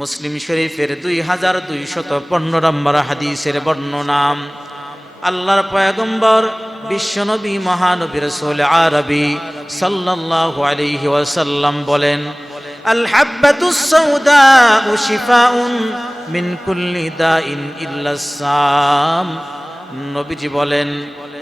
মুসলিম শরীফের দুই হাজার দুইশত পনেরো নম্বর হাদিসের বর্ণনা। আল্লাহর পয়গম্বর বিশ্বনবী মহানবীর সোল আরবি সাল্লাল্লাহু আলাইহি ওয়াসাল্লাম বলেন আল হাব্বাতুস সাউদাউ শিফাউন মিন কুল্লি দাইন ইল্লা সাম। নবীজি বলেন,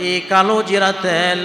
এই কালো জিরা তেল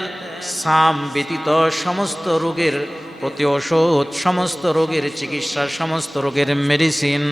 সাম ব্যতীত সমস্ত রোগের প্রতি ওষুধ, সমস্ত রোগের চিকিৎসা, সমস্ত রোগের মেডিসিন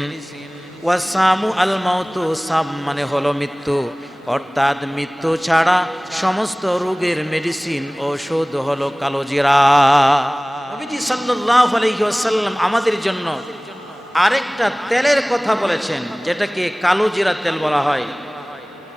ওয়াসামু আল মাউতু, সাম মানে হলো মৃত্যু। অর্থাৎ মৃত্যু ছাড়া সমস্ত রোগের মেডিসিন ওষুধ হলো কালোজিরা নবীজি সাল্লাল্লাহু আলাইহি ওয়াসাল্লাম আমাদের জন্য আরেকটা তেলের কথা বলেছেন, যেটাকে কালোজিরা তেল বলা হয়।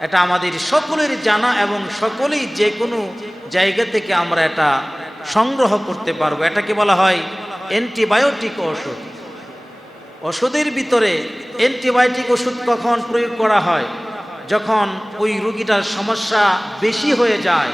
এটা আমাদের সকলের জানা এবং সকলেই যে কোনো জায়গা থেকে আমরা এটা সংগ্রহ করতে পারব। এটাকে বলা হয় অ্যান্টিবায়োটিক ওষুধ ওষুধের ভিতরে অ্যান্টিবায়োটিক ওষুধ কখন প্রয়োগ করা হয়? যখন ওই রুগীটার সমস্যা বেশি হয়ে যায়,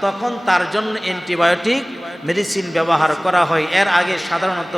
তখন তার জন্য অ্যান্টিবায়োটিক মেডিসিন ব্যবহার করা হয়। এর আগে সাধারণত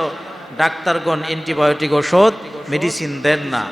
ডাক্তারগণ অ্যান্টিবায়োটিক ওষুধ মেডিসিন দেন না।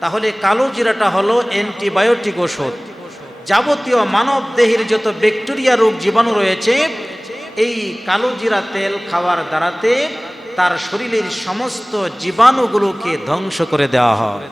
তাহলে কালো জিরাটা হলো অ্যান্টিবায়োটিক ওষুধ যাবতীয় মানব দেহের যত ব্যাকটেরিয়া রোগ জীবাণু রয়েছে এই কালো জিরা তেল খাওয়ার দ্বারাতে তার শরীরের সমস্ত জীবাণুগুলোকে ধ্বংস করে দেওয়া হয়।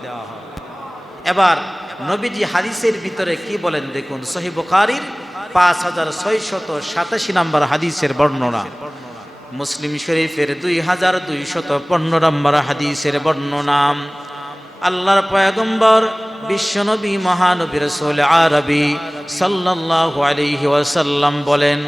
এবার নবীজি হাদিসের ভিতরে কি বলেন দেখুন সহি বুখারির পাঁচ হাজার ছয়শত সাতাশি নম্বর হাদিসের বর্ণনা। মুসলিম শরীফের দুই হাজার দুইশত পনেরো নম্বর হাদিসের বর্ণনা। আল্লাহর পয়গম্বর বিশ্বনবী মহানবী রসুল আরবি সাল্লাল্লাহু আলাইহি ওয়াসাল্লাম বলেন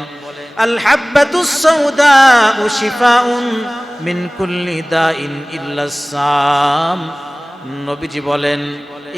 হাব্বাতুস সাউদাউ শিফাউন মিন কুল্লি দাইন ইল্লা সাম নবীজি বলেন,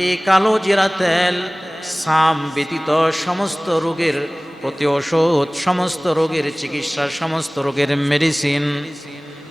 এই কালো জিরা তেল, সাম ব্যতীত সমস্ত রোগের প্রতি ওষুধ সমস্ত রোগের চিকিৎসা, সমস্ত রোগের মেডিসিন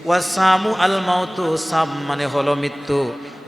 ওয়াসামু আল মাউতু, সাম মানে হলো মৃত্যু।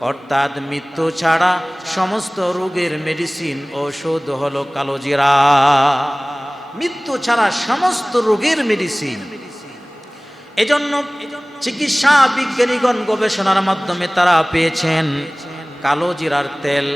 অর্থাৎ মৃত্যু ছাড়া সমস্ত রোগের মেডিসিন ওষুধ হলো কালোজিরা মৃত্যু ছাড়া সমস্ত রোগের মেডিসিন এজন্য চিকিৎসা বিজ্ঞানীগণ গবেষণার মাধ্যমে তারা পেয়েছেন কালো জিরার তেল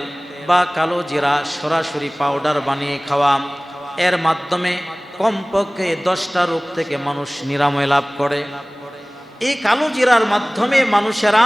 বা কালো জিরা সরাসরি পাউডার বানিয়ে খাওয়া। এর মাধ্যমে কমপক্ষে দশটা রোগ থেকে মানুষ নিরাময় লাভ করে। এই কালো জিরার মাধ্যমে মানুষেরা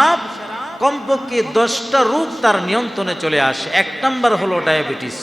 কমপক্ষে দশটা রোগ তার নিয়ন্ত্রণে চলে আসে। এক নম্বর হলো ডায়াবেটিস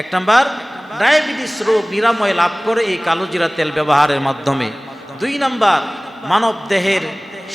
এক নম্বর ডায়াবেটিস রোগ নিরাময় লাভ করে এই কালো জিরা তেল ব্যবহারের মাধ্যমে। দুই নাম্বার, মানব দেহের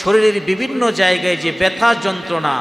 শরীরের বিভিন্ন জায়গায় যে ব্যথা যন্ত্রণা,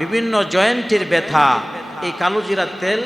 বিভিন্ন জয়েন্টের ব্যথা, এই কালো জিরা তেল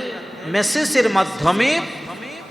মেসেজের মাধ্যমে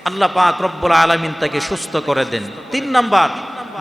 আল্লাহ পাক রব্বুল আলমিন তাকে সুস্থ করে দেন। তিন নাম্বার,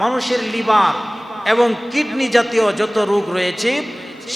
মানুষের লিভার এবং কিডনি জাতীয় যত রোগ রয়েছে,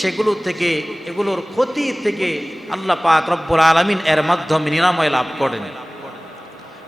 সেগুলো থেকে, এগুলোর ক্ষতি থেকে আল্লাহ পাক রব্বুল আলমিন এর মাধ্যমে নিরাময় লাভ করেন।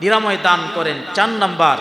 নিরাময় দান করেন। চার নাম্বার,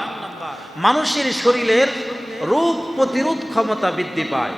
মানুষের শরীরের রোগ প্রতিরোধ ক্ষমতা বৃদ্ধি পায়।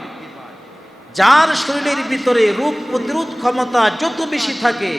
যার শরীরের ভিতরে রোগ প্রতিরোধ ক্ষমতা যত বেশি থাকে,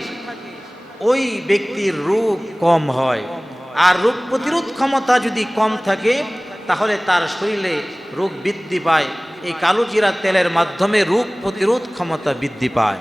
ওই ব্যক্তির রোগ কম হয়। আর রোগ প্রতিরোধ ক্ষমতা যদি কম থাকে, তাহলে তার শরীরে রোগ বৃদ্ধি পায়। এই কালো জিরা তেলের মাধ্যমে রোগ প্রতিরোধ ক্ষমতা বৃদ্ধি পায়।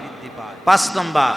পাঁচ নম্বর,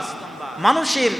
মানুষের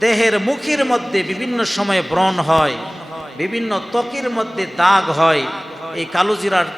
দেহের মুখের মধ্যে বিভিন্ন সময়ে ব্রণ হয়, বিভিন্ন ত্বকের মধ্যে দাগ হয়। এই কালো জিরার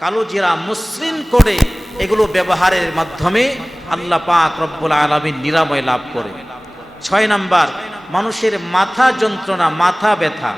কালো জিরা মসৃণ করে এগুলো ব্যবহারের মাধ্যমে আল্লাহ পাক রব্বুল আলমীর নিরাময় লাভ করে। ছয় নাম্বার, মানুষের মাথা যন্ত্রণা, মাথা ব্যথা।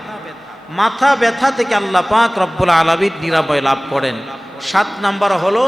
মাথা ব্যথা থেকে আল্লাহ পাক রব্বুল আলমীর নিরাময় লাভ করেন। সাত নাম্বার হলো,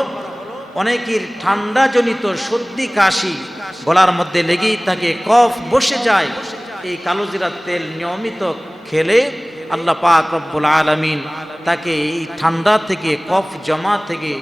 অনেকের ঠান্ডাজনিত সর্দি, কাশি গলার মধ্যে লেগেই থাকে কফ বসে যায়। এই কালোজিরা তেল নিয়মিত খেলে আল্লাহ পাক রব্বুল আলমিন তাকে এই ঠান্ডা থেকে, কফ জমা থেকে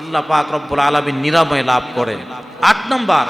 আল্লাহ পাক রব্বুল আলমিন নিরাময় লাভ করেন। আট নম্বর,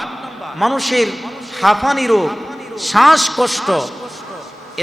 মানুষের হাঁফানি রোগ, শ্বাসকষ্ট,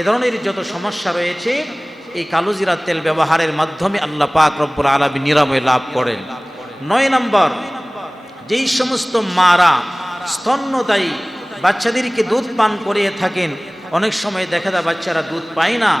এ ধরনের যত সমস্যা রয়েছে, এই কালোজিরা তেল ব্যবহারের মাধ্যমে আল্লাহ পাক রব্বুল আলমী নিরাময় লাভ করেন। নয় নম্বর, যেই সমস্ত মারা স্তন্যদায়ী। বাচ্চাদেরকে দুধ পান করিয়ে থাকেন। অনেক সময় দেখা যায় বাচ্চারা দুধ পায় না।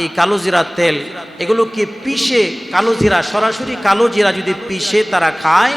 এই কালো জিরা তেল, এগুলোকে পিষে কালো জিরা, সরাসরি কালো জিরা যদি পিষে তারা খায়,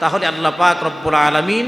তাহলে আল্লাহ পাক রব্বুল আলমিন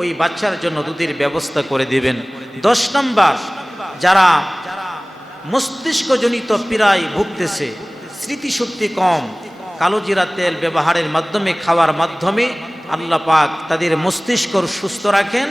ওই বাচ্চার জন্য দুধের ব্যবস্থা করে দিবেন। দশ নম্বর, যারা মস্তিষ্কজনিত পীড়ায় ভুগতেছে, স্মৃতিশক্তি কম, কালো জিরা তেল ব্যবহারের মাধ্যমে, খাওয়ার মাধ্যমে আল্লাহ পাক তাদের মস্তিষ্ক সুস্থ রাখেন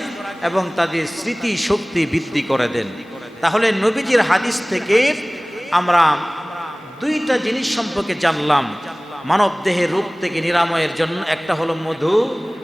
এবং তাদের স্মৃতি শক্তি বৃদ্ধি করে দেন। তাহলে নবীজির হাদিস থেকে আমরা দুইটা জিনিস সম্পর্কে জানলাম। মানব দেহের রূপ থেকে নিরাময়ের জন্য একটা হলো মধু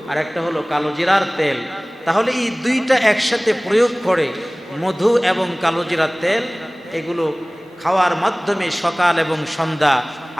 আর একটা হলো কালো জিরার তেল। তাহলে এই দুইটা একসাথে প্রয়োগ করে মধু এবং কালো জিরার তেল এগুলো খাওয়ার মাধ্যমে সকাল এবং সন্ধ্যা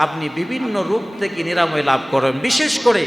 আপনি বিভিন্ন রূপ থেকে নিরাময় লাভ করেন। বিশেষ করে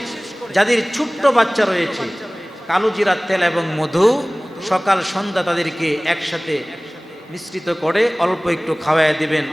যাদের ছোট্ট বাচ্চা রয়েছে কালো জিরার তেল এবং মধু, সকাল, সন্ধ্যা তাদেরকে একসাথে মিশ্রিত করে অল্প একটু খাওয়াই দেবেন।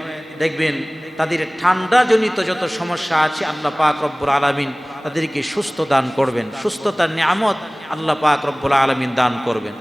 দেখবেন তাদের ঠান্ডাজনিত যত সমস্যা আছে, আল্লাহ পাক রব্বুল আলমিন তাদেরকে সুস্থ দান করবেন। সুস্থতার নিয়ামত আল্লাহ পাক রব্বুল আলমিন দান করবেন।